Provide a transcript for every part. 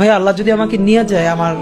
ভাই আল্লাহ যদি আমাকে নিয়ে যায় আমার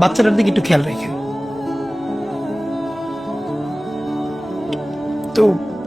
বাচ্চাটার দিকে একটু খেয়াল রেখেন তো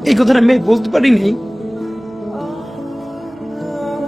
এই কথাটা আমি বলতে পারিনি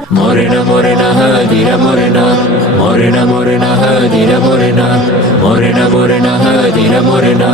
Morena, morena, hadira, morena, morena, morena, hadira, morena, morena, morena, hadira, morena.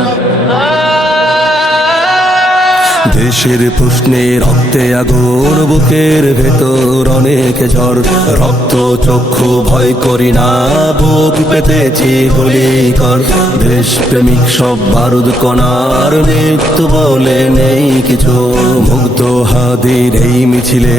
দেশের প্রশ্নে রক্তে আগুন, বুকের ভেতর অনেক ঝড়। রক্ত চক্ষু ভয় করি না, বুক পেতেছি গুলি কর দেশ প্রেমিক সব বারুদ কণার মৃত্যু বলে নেই কিছু। মুগ্ধ হাদির এই মিছিলে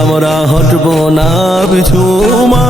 আমরা হটব না পিছু। মা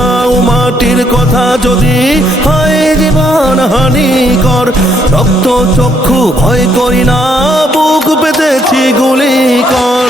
মাটির কথা যদি হয় জীবন হানিকর। রক্ত চক্ষু ভয় করি না বুক পেতেছি গুলি কর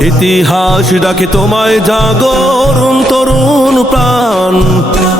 ইতিহাস ডাকে তোমায় জাগরুন তরুণ প্রাণ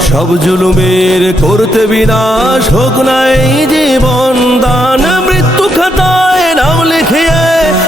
সব জুলুমের করতে বিনাশ হোক নাই জীবন দান মৃত্যু খাতায় নাম লিখিয়ে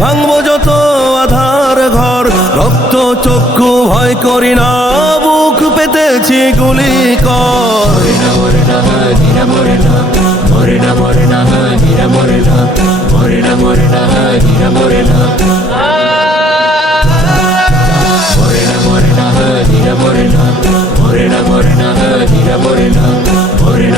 ভাঙবো যত আধার ঘর রক্ত চক্ষু ভয় করি না বুক পেতেছি গুলি কর morena, morena, hadira, morena,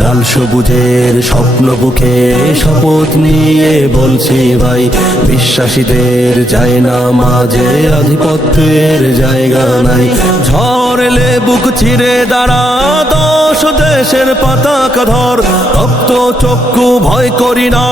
লাল সবুজের স্বপ্ন বুকে শপথ নিয়ে বলছি, ভাই, বিশ্বাসীদের যায় না মাঝে, আধিপত্যের জায়গা নাই। ঝড় এলে বুক ছিঁড়ে দাঁড়া, দশ দেশের পতাকা ধর। রক্ত চক্ষু ভয় করি না,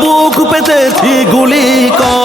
বুক পেতেছি গুলি কর।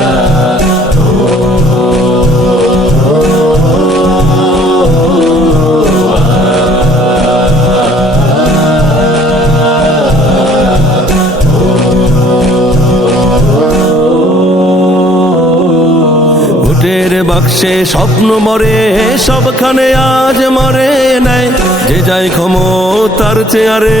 ভোটের বাক্সে স্বপ্ন মরে, সবখানে আজ মরে নাই। যে যাই ক্ষমতার চেয়ারে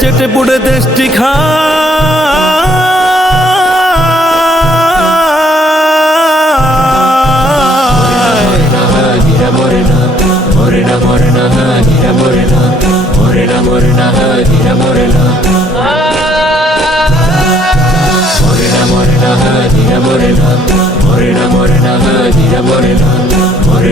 চেটে পুড়ে দেশটি খায়।